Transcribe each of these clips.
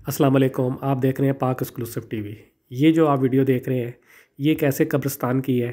अस्सलाम वालेकुम, आप देख रहे हैं पाक एक्सक्लूसिव टीवी। ये जो आप वीडियो देख रहे हैं, ये एक ऐसे कब्रिस्तान की है,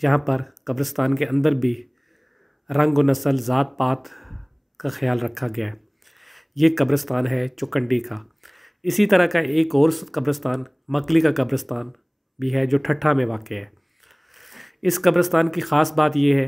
जहाँ पर कब्रिस्तान के अंदर भी रंग व नस्ल, ज़ात पात का ख्याल रखा गया है। ये कब्रिस्तान है चुकंडी का। इसी तरह का एक और कब्रिस्तान मकली का कब्रिस्तान भी है, जो ठट्ठा में वाक़ है। इस कब्रिस्तान की ख़ास बात यह है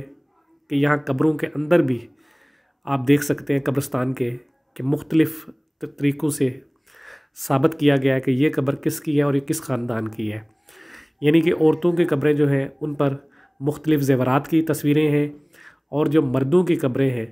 कि यहाँ कब्रों के अंदर भी आप देख सकते हैं कब्रिस्तान के, कि मुख्तलिफ़ तरीक़ों से साबित किया गया है कि ये कब्र किसकी है और ये किस ख़ानदान की है। यानी कि औरतों की कब्रें जो हैं, उन पर मुख्तलिफ़ ज़ेवरात की तस्वीरें हैं और जो मर्दों की कब्रें हैं,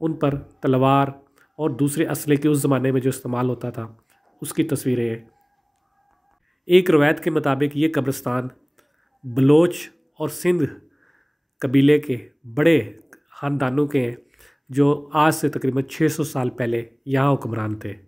उन पर तलवार और दूसरे असले के उस ज़माने में जो इस्तेमाल होता था, उसकी तस्वीरें हैं। एक रवायत के मुताबिक ये कब्रस्तान बलोच और सिंध कबीले के बड़े ख़ानदानों के हैं, जो आज से तकरीबन 600 साल पहले यहाँ हुक्मरान थे।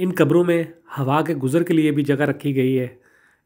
इन कब्रों में हवा के गुज़र के लिए भी जगह रखी गई है।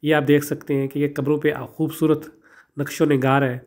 ये आप देख सकते हैं कि ये कब्रों पे खूबसूरत नक्शो नगार है,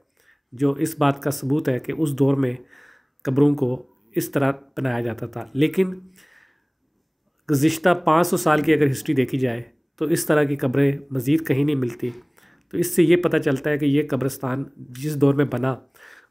जो इस बात का सबूत है कि उस दौर में कब्रों को इस तरह बनाया जाता था। लेकिन गुज्त पाँच सौ साल की अगर हिस्ट्री देखी जाए तो इस तरह की कब्रें मज़ीद कहीं नहीं मिलती। तो इससे ये पता चलता है कि ये कब्रस्तान जिस दौर में बना,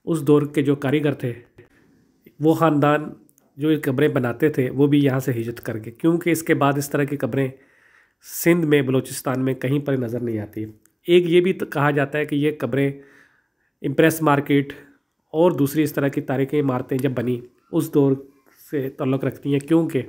उस दौर के जो कारीगर थे, वो ख़ानदान जो ये कब्रें बनाते थे, वो भी यहाँ से हिजरत कर गए क्योंकि इसके बाद इस तरह की कब्रें सिंध में, बलूचिस्तान में कहीं पर नज़र नहीं आती। एक ये भी कहा जाता है कि ये कब्रें इम्प्रेस मार्केट और दूसरी इस तरह की तारीख़ी इमारतें जब बनी, उस दौर से तल्लक़ रखती हैं। क्योंकि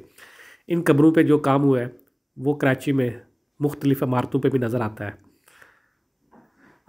इन कब्रों पे जो काम हुआ है, वो कराची में मुख्तलिफ़ इमारतों पे भी नज़र आता है।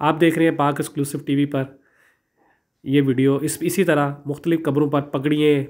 आप देख रहे हैं पाक एक्सक्लूसिव टी वी पर ये वीडियो। इस, इसी तरह मुख्तलिफ़ कब्रों पर पगड़ियाँ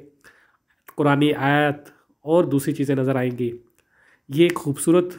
कुरानी आयत और दूसरी चीज़ें नज़र आएँगी। ये खूबसूरत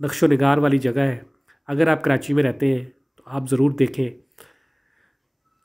नक्शो नगार वाली जगह है। अगर आप कराची में रहते हैं तो आप ज़रूर देखें,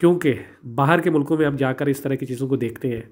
क्योंकि बाहर के मुल्कों में आप जाकर इस तरह की चीज़ों को देखते हैं।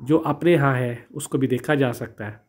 जो अपने यहाँ है, उसको भी देखा जा सकता है।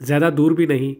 ज़्यादा दूर भी नहीं,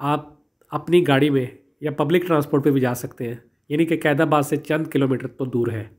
आप अपनी गाड़ी में या पब्लिक ट्रांसपोर्ट पे भी जा सकते हैं। यानी कि कैदाबाद से चंद किलोमीटर तो दूर है।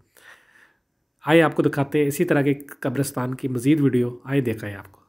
आइए आपको दिखाते हैं इसी तरह के कब्रिस्तान की मज़ीद वीडियो, आए देखा है आपको।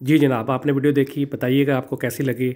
जी जनाब आपने वीडियो देखी, बताइएगा आपको कैसी लगी।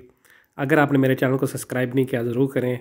अगर आपने मेरे चैनल को सब्सक्राइब नहीं किया, ज़रूर करें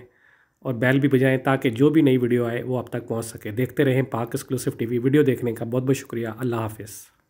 और बेल भी बजाएँ ताकि जो भी नई वीडियो आए, वो आप तक पहुँच सके। देखते रहें पाक एक्सक्लूसिव टीवी वीडियो देखने का। बहुत बहुत शुक्रिया। अल्लाह हाफिज़।